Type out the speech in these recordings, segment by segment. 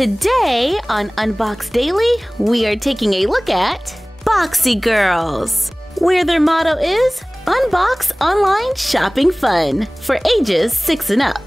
Today on Unbox Daily, we are taking a look at Boxy Girls, where their motto is Unbox Online Shopping Fun for ages 6 and up.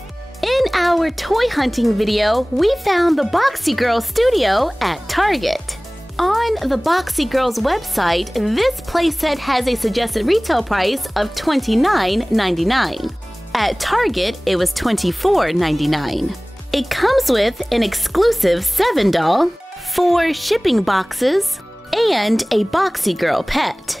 In our toy hunting video, we found the Boxy Girls studio at Target. On the Boxy Girls website, this playset has a suggested retail price of $29.99. At Target, it was $24.99. It comes with an exclusive 7 doll, 4 shipping boxes, and a Boxy Girl pet.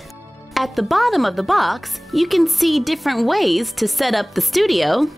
At the bottom of the box, you can see different ways to set up the studio.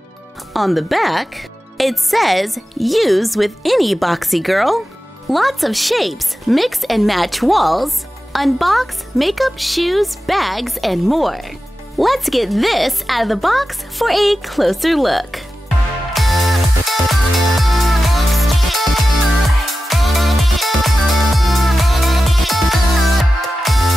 On the back, it says use with any Boxy Girl. Lots of shapes, mix and match walls, unbox, makeup, shoes, bags, and more. Let's get this out of the box for a closer look.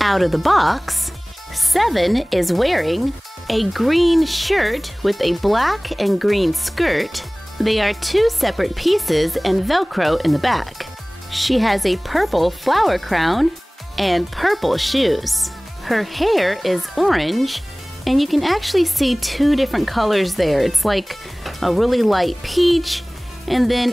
Out of the box, Seven is wearing a green shirt with a black and green skirt. They are two separate pieces and Velcro in the back. She has a purple flower crown and purple shoes. Her hair is orange, and you can actually see two different colors there. It's like a really light peach and then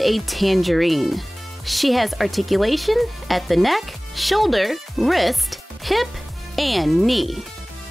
a tangerine. She has articulation at the neck, shoulder, wrist, hip, and knee.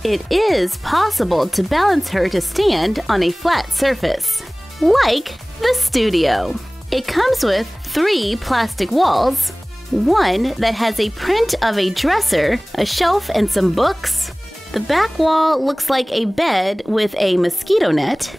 It is possible to balance her to stand on a flat surface, like the studio. It comes with three plastic walls, one that has a print of a dresser, a shelf, and some books. The back wall looks like a bed with a mosquito net,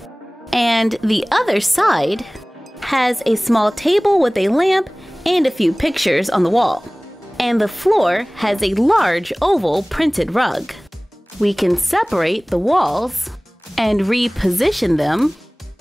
and the other side has a small table with a lamp and a few pictures on the wall. And the floor has a large oval printed rug. We can separate the walls and reposition them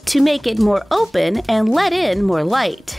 to make it more open and let in more light.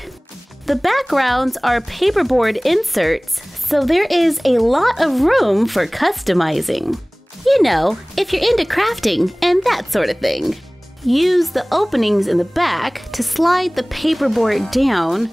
The backgrounds are paperboard inserts, so there is a lot of room for customizing. You know, if you're into crafting and that sort of thing. Use the openings in the back to slide the paperboard down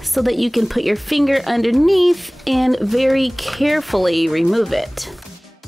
so that you can put your finger underneath and very carefully remove it.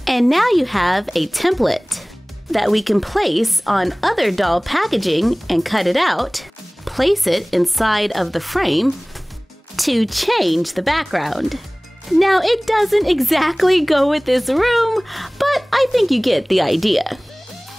And now you have a template that we can place on other doll packaging and cut it out, place it inside of the frame to change the background. Now, it doesn't exactly go with this room, but I think you get the idea.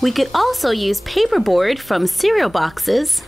We could also use paperboard from cereal boxes,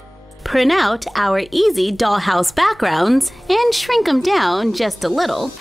print out our easy dollhouse backgrounds, and shrink them down just a little.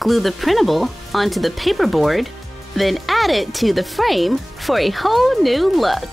Glue the printable onto the paperboard, then add it to the frame for a whole new look.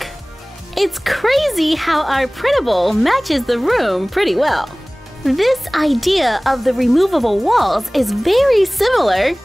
It's crazy how our printable matches the room pretty well. This idea of the removable walls is very similar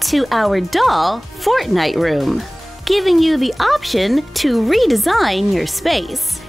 to our doll Fortnite room, giving you the option to redesign your space.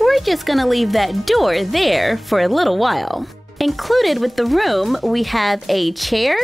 We're just gonna leave that door there for a little while. Included with the room, we have a chair,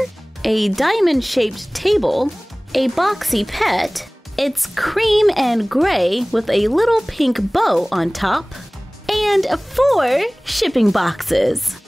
a diamond shaped table, a boxy pet. It's cream and gray with a little pink bow on top, and four shipping boxes.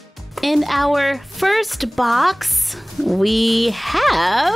In our first box, we have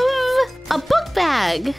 a book bag.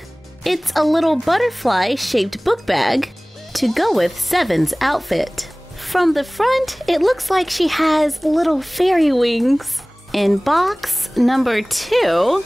It's a little butterfly shaped book bag to go with Seven's outfit. From the front, it looks like she has little fairy wings. In box number two,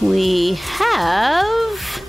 we have.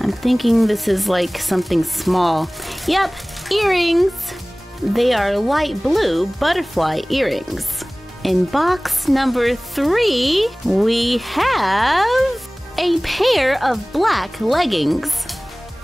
I'm thinking this is like something small. Yep, earrings. They are light blue butterfly earrings. In box number three, we have a pair of black leggings.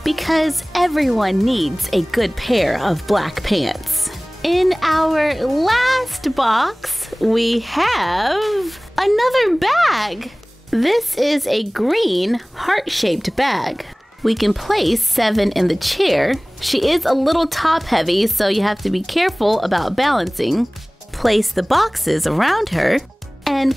Because everyone needs a good pair of black pants. In our last box, we have another bag. This is a green heart shaped bag. We can place Seven in the chair. She is a little top heavy, so you have to be careful about balancing. Place the boxes around her and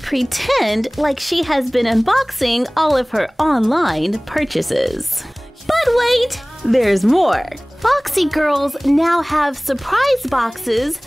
pretend like she has been unboxing all of her online purchases. But wait, there's more. Boxy Girls now have surprise boxes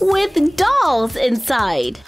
with dolls inside.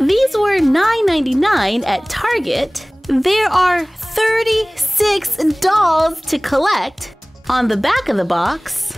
These were $9.99 at Target. There are 36 dolls to collect. On the back of the box,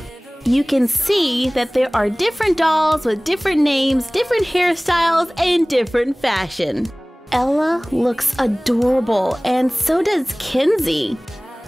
you can see that there are different dolls with different names, different hairstyles, and different fashion. Ella looks adorable, and so does Kenzie.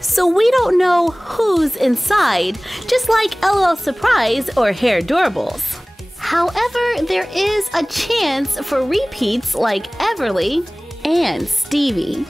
So we don't know who's inside, just like LOL Surprise or Hairdorables. However, there is a chance for repeats like Everly and Stevie.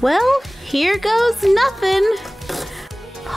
Well, here goes nothing.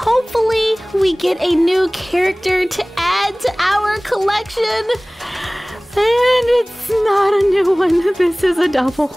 Hopefully, we get a new character to add to our collection. And it's not a new one, this is a double.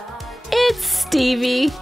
It's Stevie.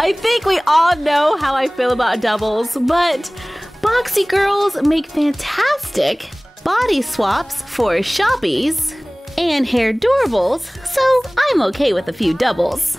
I think we all know how I feel about doubles, but Boxy Girls make fantastic body swaps for shoppies and Hairdorables, so I'm okay with a few doubles.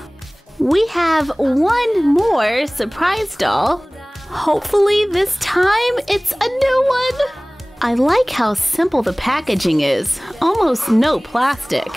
We have one more surprise doll Hopefully this time it's a new one. I like how simple the packaging is, almost no plastic.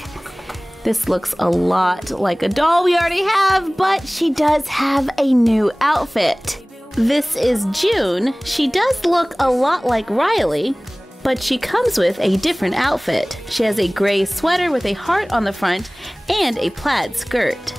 This looks a lot like a doll we already have, but she does have a new outfit. This is June. She does look a lot like Riley, but she comes with a different outfit. She has a gray sweater with a heart on the front and a plaid skirt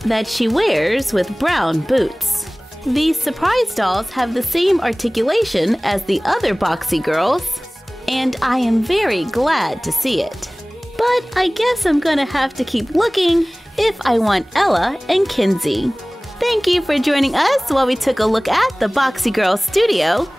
that she wears with brown boots. These surprise dolls have the same articulation as the other Boxy girls, and I am very glad to see it. But I guess I'm gonna have to keep looking if I want Ella and Kenzie. Thank you for joining us while we took a look at the Boxy Girls studio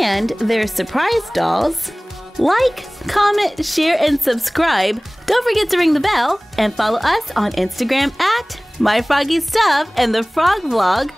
and their surprise dolls. Like, comment, share, and subscribe. Don't forget to ring the bell and follow us on Instagram at MyFroggyStuff and the Frog Vlog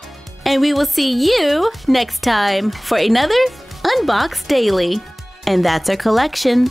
and we will see you next time for another Unbox Daily. And that's our collection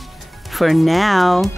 for now.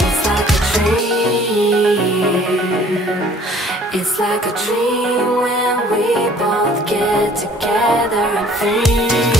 It's like a dream. It's like a dream when we both get together and